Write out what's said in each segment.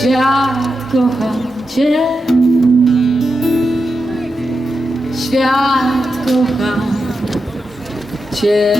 Świat kocha Cię. Świat kocha Cię.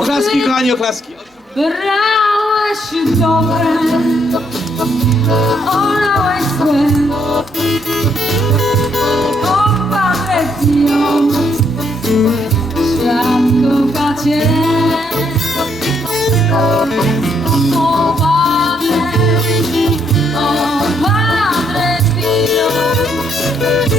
Oklaski, kochani, oklaski. Brałaś dobre.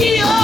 Senhor.